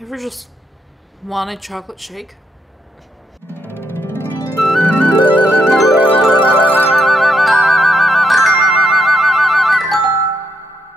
You ever just want a chocolate shake?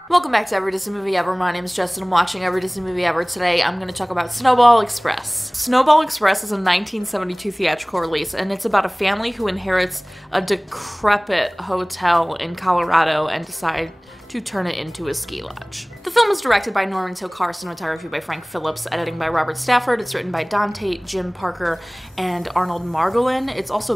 Welcome back to Every Disney Movie Ever. My name is Justin. I'm watching Every Disney Movie Ever. Today I'm going to talk about Snowball Express. Snowball Express is a 1972 theatrical release, and it's about a family who inherits a decrepit hotel in Colorado and decide to turn it into a ski lodge. The film was directed by Norman Hill Carson, cinematography by Frank Phillips, editing by Robert Stafford. It's written by Don Tait, Jim Parker, and Arnold Margolin. It's also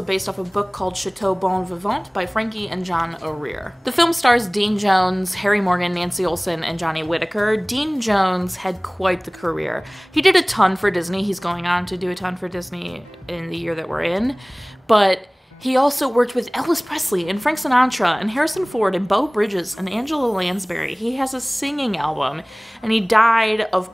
based off a book called Chateau Bon Vivant by Frankie and John O'Rear. The film stars Dean Jones, Harry Morgan, Nancy Olson, and Johnny Whitaker. Dean Jones had quite the career. He did a ton for Disney. He's going on to do a ton for Disney in the year that we're in, but he also worked with Elvis Presley and Frank Sinatra and Harrison Ford and Beau Bridges and Angela Lansbury. He has a singing album and he died of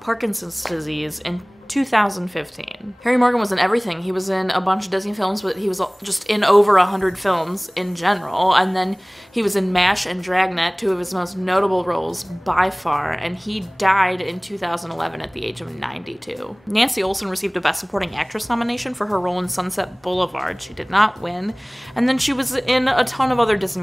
Parkinson's disease in 2015. Harry Morgan was in everything. He was in a bunch of Disney films, but he was just in over 100 films in general. And then he was in MASH and Dragnet, two of his most notable roles by far. And he died in 2011 at the age of 92. Nancy Olson received a Best Supporting Actress nomination for her role in Sunset Boulevard. She did not win. And then she was in a ton of other Disney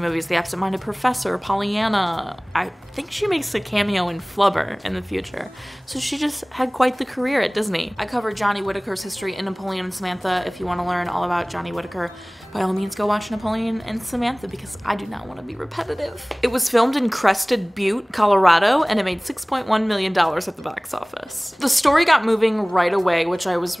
movies The Absent Minded Professor, Pollyanna. I think she makes a cameo in Flubber in the future. So she just had quite the career at Disney. I covered Johnny Whitaker's history in Napoleon and Samantha. If you want to learn all about Johnny Whitaker, by all means go watch Napoleon and Samantha because I do not want to be repetitive. It was filmed in Crested Butte, Colorado, and it made $6.1 million at the box office. The story got moving right away, which I was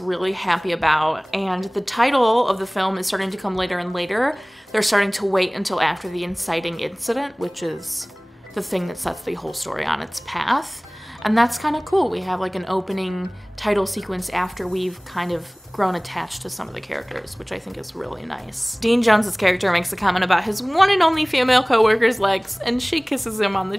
really happy about, and the title of the film is starting to come later and later. They're starting to wait until after the inciting incident, which is the thing that sets the whole story on its path. And that's kind of cool. We have like an opening title sequence after we've kind of grown attached to some of the characters, which I think is really nice. Dean Jones's character makes a comment about his one and only female coworker's legs, and she kisses him on the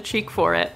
cheek for it.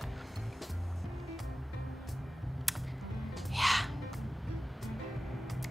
Yeah.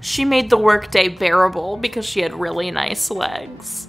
She made the workday bearable because she had really nice legs.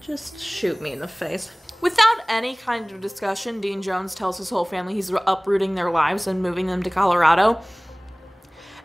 Just shoot me in the face. Without any kind of discussion, Dean Jones tells his whole family he's uprooting their lives and moving them to Colorado.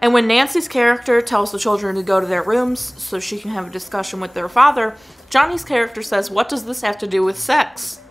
And when Nancy's character tells the children to go to their rooms so she can have a discussion with their father, Johnny's character says, What does this have to do with sex?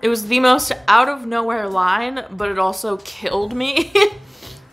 It was the most out of nowhere line, but it also killed me.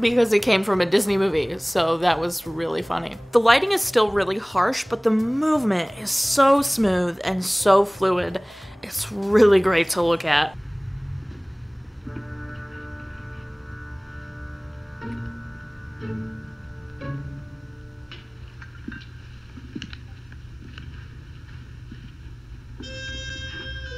because it came from a Disney movie, so that was really funny. The lighting is still really harsh, but the movement is so smooth and so fluid. It's really great to look at.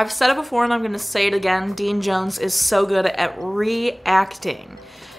I've said it before and I'm going to say it again. Dean Jones is so good at reacting.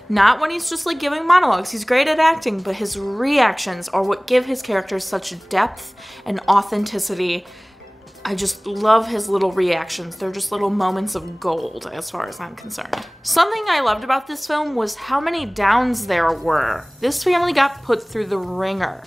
Not when he's just like giving monologues. He's great at acting, but his reactions are what give his characters such depth and authenticity. I just love his little reactions. They're just little moments of gold as far as I'm concerned. Something I loved about this film was how many downs there were. This family got put through the ringer.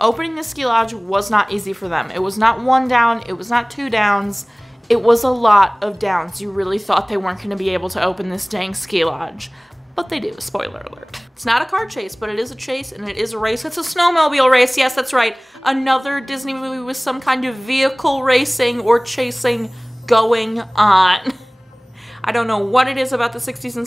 Opening the ski lodge was not easy for them. It was not one down, it was not two downs. It was a lot of downs. You really thought they weren't going to be able to open this dang ski lodge. But they do, spoiler alert. It's not a car chase, but it is a chase and it is a race. It's a snowmobile race, yes, that's right. Another Disney movie with some kind of vehicle racing or chasing going on. I don't know what it is about the 60s and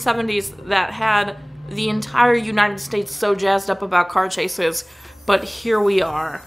70s that had the entire United States so jazzed up about car chases, but here we are.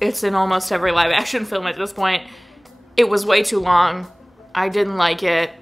It's in almost every live action film at this point. It was way too long. I didn't like it.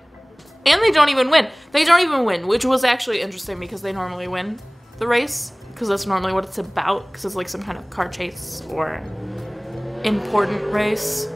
And they don't even win. They don't even win, which was actually interesting because they normally win the race. Because that's normally what it's about. Because it's like some kind of car chase or important race.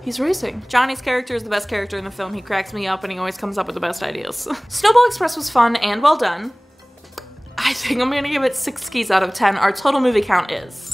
He's racing. Johnny's character is the best character in the film. He cracks me up and he always comes up with the best ideas. Snowball Express was fun and well done. I think I'm gonna give it six skis out of 10. Our total movie count is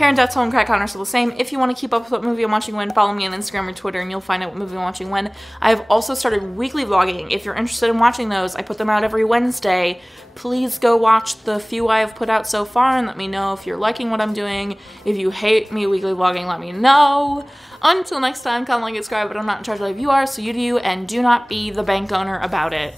Parent Death Toll and Cry Count are still the same. If you want to keep up with what movie I'm watching when, follow me on Instagram or Twitter and you'll find out what movie I'm watching when. I have also started weekly vlogging. If you're interested in watching those, I put them out every Wednesday. Please go watch the few I have put out so far and let me know if you're liking what I'm doing. If you hate me weekly vlogging, let me know. Until next time, comment, like, subscribe, but I'm not in charge of you are, so you do and do not be the bank owner about it.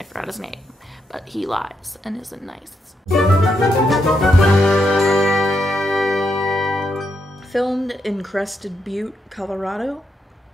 I forgot his name, but he lies and isn't nice. Filmed in Crested Butte, Colorado,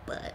but